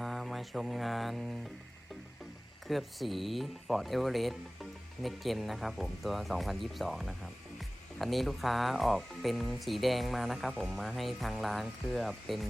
ามาชมงานเคลือบสี Ford Everest Next Gen นะครับผมตัว 2022 นะครับ คันนี้ลูกค้าออกเป็นสีแดงมานะครับผมมาให้ทางร้านเคลือบเป็น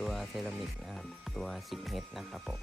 ตัวเซรามิกนะครับตัว 10 h นะครับผม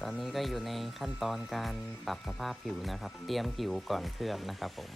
ตอนนี้ก็อยู่ในขั้นตอนการปรับสภาพผิวนะครับ เตรียมผิวก่อนเคลือบนะครับผม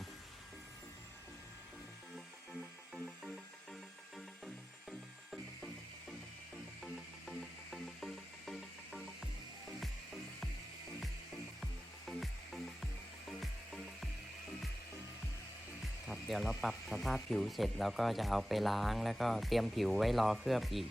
ดี๋ยวเราปรับสภาพผิวเสร็จแล้วก็จะเอาไปล้างแล้วก็เตรียมผิวไว้รอเคลือบอีก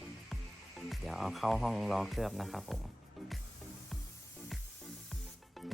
เดี๋ยวเอาเข้าห้องรอเคลือบนะครับผม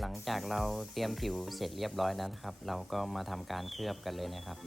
หลังจากเราเตรียมผิวเสร็จเรียบร้อยแล้วนะครับ เราก็มาทำการเคลือบกันเลยนะครับ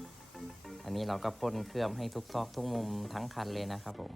อันนี้เราก็พ่นเคลือบให้ทุกซอกทุกมุมทั้งคันเลยนะครับผม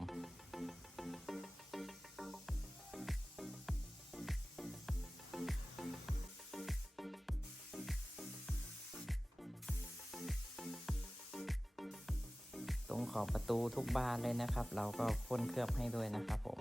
รงขอบประตูทุกบานเลยนะครับ เราก็พ่นเคลือบให้ด้วยนะครับผม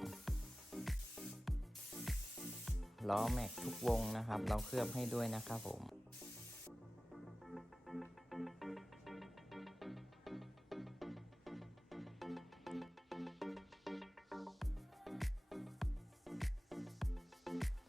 ล้อแม็กทุกวงนะครับ เราเคลือบให้ด้วยนะครับผม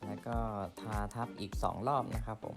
แล้วก็ทาทับอีก 2 รอบนะครับผม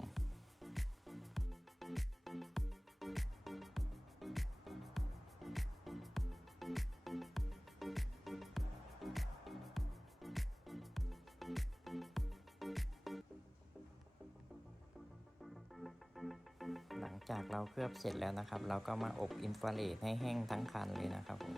จากเราเคลือบเสร็จแล้วนะครับ เราก็มาอบอินฟราเรดให้แห้งทั้งคันเลยนะครับผม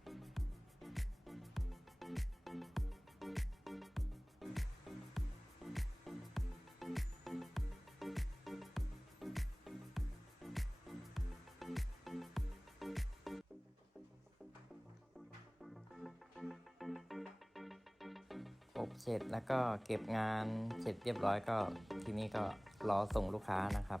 เสร็จแล้วก็เก็บงานเสร็จเรียบร้อยก็ทีนี้ก็รอส่งลูกค้านะครับ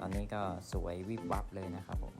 ตอนนี้ก็สวยวิบวับเลยนะครับผม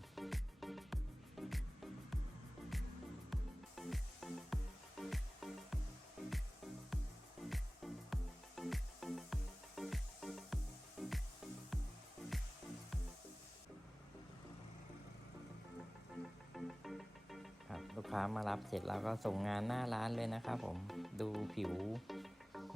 ค้ามารับเสร็จแล้วก็ส่งงานหน้าร้านเลยนะครับผมดูผิว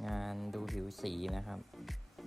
งานดูผิวสีนะครับ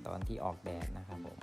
ตอนที่ออกแดดนะครับผม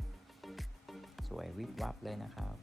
สวยวิบวับเลยนะครับ